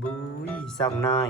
บุ้ยซ่องน้อย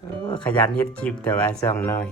เออขยันเฮ็ดคลิปแต่ว่าซ่องน้อย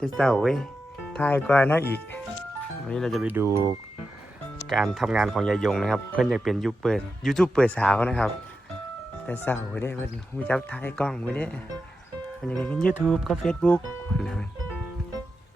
จะเศร้าเว้ยถ่ายกว่านะอีก วันนี้เราจะไปดูการทำงานของยายยงนะครับ เพื่อนอยากเป็นยูเปิดยูทูบเปิดสาวนะครับ แต่เศร้าเว้ยเพื่อนหูจับถ่ายกล้องเว้ยเด้เพื่อนอยากเล่นยูทูบก็เฟซบุ๊ก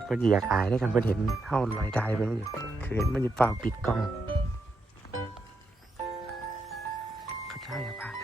เพื่อนอยากอายได้กันเพื่อนเห็นเฮ้าลอยได้เพื่อนอยู่เขินมันจะเปล่าปิดกล้อง ขาอย่าพลาด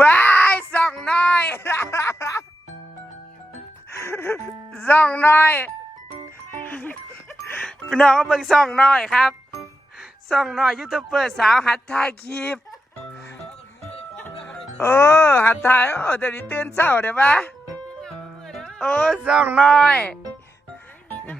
ว้ายส่องน้อยส่องน้อยพี่น้องก็เบิ่งส่องน้อยครับส่องน้อยยูทูบเบอร์สาวหัดถ่ายคลิป โอ้หัดถ่ายโอ้เดี๋ยวนี้ตื่นเช้าเดี๋ยวปะโอ้ส่องน้อย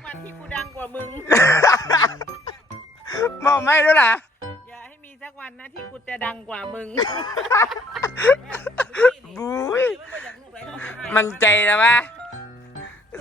วันที่กูดังกว่ามึง มองไม่ด้วยล่ะอย่าให้มีสักวันนะที่กูจะดังกว่ามึงบุ้ยมันใจแล้วปะ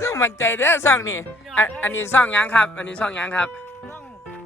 ส่องมันใจเด้อส่องนี่อันอันนี้ส่องหยังครับ อันนี้ส่องหยังครับต้อง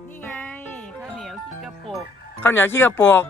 นี่ไงข้าวเหนียวขี้กระโปกข้าวเหนียวขี้กระโปก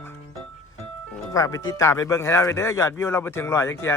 ฝากไปติดตามไปเบิ้งให้เราไปเด้อยอดวิวเราไปถึงร้อยจังเทีย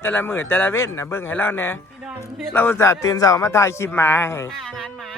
แต่ละมือแต่ละเว้นนะเบิ้งให้เราแหน่พี่น้องเราอุตจะตื่นเช้ามาถ่ายคลิปมาให้ค่าอาหารหมา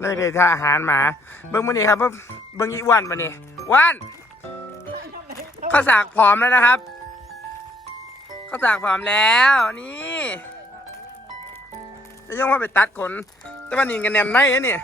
เลยเลยท่าอาหารหมา เบิ้งมื้อนี้ครับเบิ้งอีอ้วันมานี่อ้วันข้าวสากผอมแล้วนะครับข้าวสากผอมแล้วนี่จะย่องว่าไปตัดขนแต่ว่านี่กันแนมในอะนี่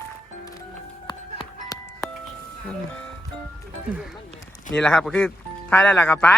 นี่แหละครับก็คือ ถ่ายได้แล้วก็ไป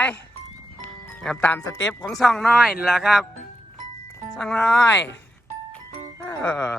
นะครับตามสเต็ปของซ่องน้อยนี่แหละครับซ่องน้อยเออ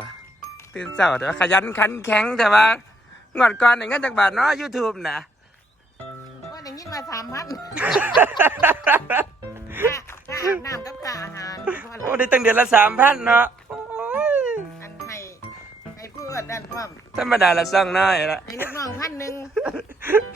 ตื่นเช้าแต่ว่าขยันขันแข็งแต่ว่างวดก่อนในเงินจากบาทเนาะยูทูบนะว่าอย่างนี้มาสามพันค่าค่าอาบน้ำกับค่าอาหารเพราะโอ้ได้ตั้งเดือนละสามพันเนาะ นด้านความธรรมดาละซ่องน้อยละให้ลูกน้องพันหนึ่ง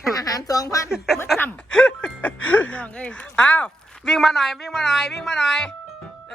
ค่าอาหารสองพันเมื่อทำพี่น้องเอ้ยอ้าววิ่งมาหน่อยวิ่งมาหน่อยวิ่งมาหน่อย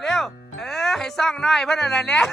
เร็วๆเออให้ซ่องน้อยเพื่อนอะไรเนี้ย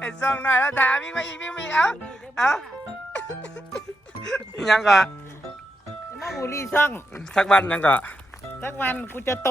ให้ซ่องน้อยแล้วถามวิ่งมาอีกวิ่งมาอีกเอ้าเอ้ายังก็จะมาบูลลี่ช่องสักวันยังก็สักวันกูจะโต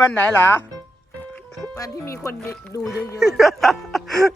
วันไหนเหรอ วันที่มีคนดูเยอะ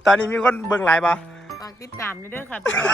ตอนนี้มีคนเบิ่งหลายปะๆฝากติดตามด้วยเด้อค่ะพี่น้อง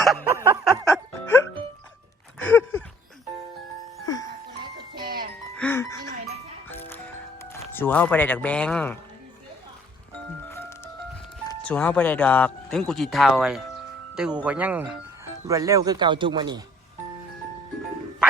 แชร์ให้หน่อยนะคะสู่เฮาไปได้ดอกแบงสู่เฮาไปได้ดอก ถึงกูจีเทาไอ้แต่กูก็ยังรวดเร็วคือเก่าทุกมานี่ ไป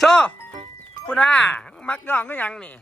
โชว์พูน่ามักย่องก็ยังนี่